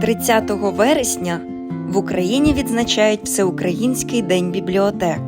30 вересня в Україні відзначають Всеукраїнський день бібліотек.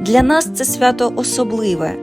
Для нас це свято особливе,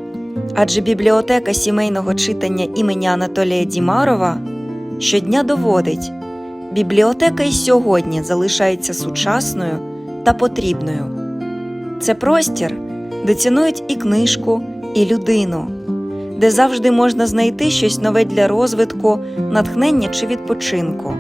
адже бібліотека сімейного читання імені Анатолія Дімарова щодня доводить, бібліотека і сьогодні залишається сучасною та потрібною. Це простір, де цінують і книжку, і людину, де завжди можна знайти щось нове для розвитку, натхнення чи відпочинку.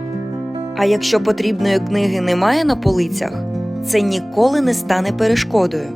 А якщо потрібної книги немає на полицях, це ніколи не стане перешкодою.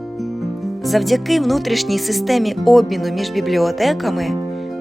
Завдяки внутрішній системі обміну між бібліотеками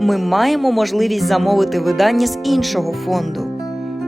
ми маємо можливість замовити видання з іншого фонду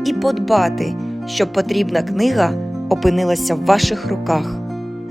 і подбати, щоб потрібна книга опинилася в ваших руках.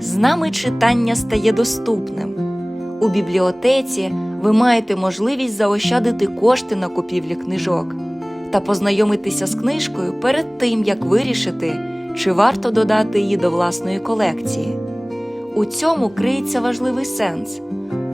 З нами читання стає доступним. У бібліотеці ви маєте можливість заощадити кошти на купівлі книжок та познайомитися з книжкою перед тим, як вирішити, чи варто додати її до власної колекції. У цьому криється важливий сенс.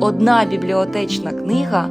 Одна бібліотечна книга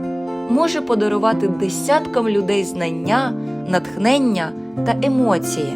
може подарувати десяткам людей знання, натхнення та емоції.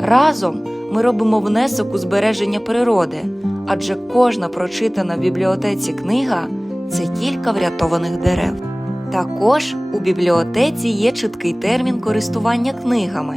Разом ми робимо внесок у збереження природи, адже кожна прочитана в бібліотеці книга це кілька врятованих дерев. Також у бібліотеці є чіткий термін користування книгами.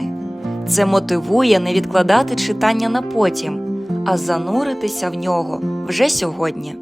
Це мотивує не відкладати читання на потім, а зануритися в нього вже сьогодні.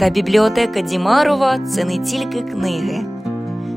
Та бібліотека Дімарова це не тільки книги,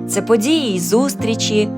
це події й зустрічі,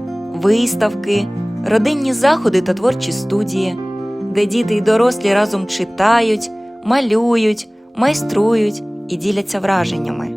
виставки, родинні заходи та творчі студії, де діти й дорослі разом читають, малюють, майструють і діляться враженнями.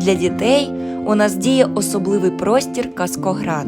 Для дітей у нас діє особливий простір Казкоград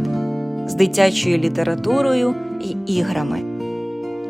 з дитячою літературою і іграми.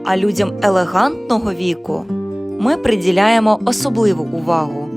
А людям елегантного віку ми приділяємо особливу увагу.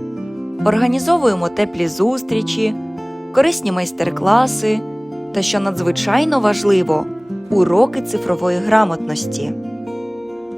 Організовуємо теплі зустрічі, корисні майстер-класи та, що надзвичайно важливо, уроки цифрової грамотності.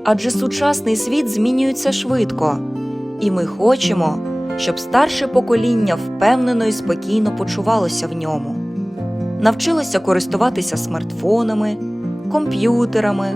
Адже сучасний світ змінюється швидко, і ми хочемо, щоб старше покоління впевнено і спокійно почувалося в ньому, навчилося користуватися смартфонами, комп'ютерами,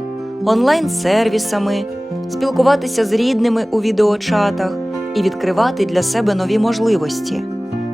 онлайн-сервісами, спілкуватися з рідними у відеочатах і відкривати для себе нові можливості.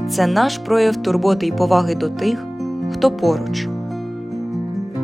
Це наш прояв турботи й поваги до тих, хто поруч.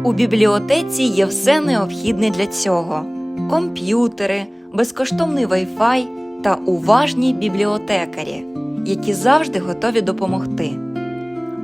У бібліотеці є все необхідне для цього: комп'ютери, безкоштовний Wi-Fi та уважні бібліотекарі, які завжди готові допомогти.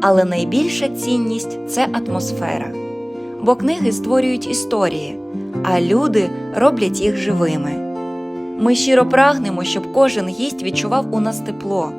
Але найбільша цінність це атмосфера, бо книги створюють історії, а люди роблять їх живими. Ми щиро прагнемо, щоб кожен гість відчував у нас тепло,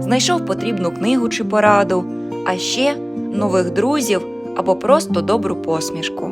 знайшов потрібну книгу чи пораду, а ще нових друзів або просто добру посмішку.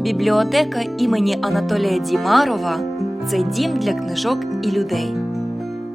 Бібліотека імені Анатолія Дімарова це дім для книжок і людей.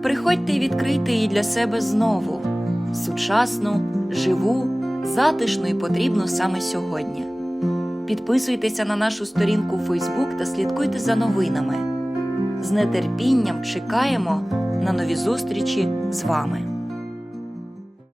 Приходьте і відкрийте її для себе знову сучасну, живу, затишну і потрібну саме сьогодні. Підписуйтеся на нашу сторінку у Фейсбук та слідкуйте за новинами. З нетерпінням чекаємо на нові зустрічі з вами.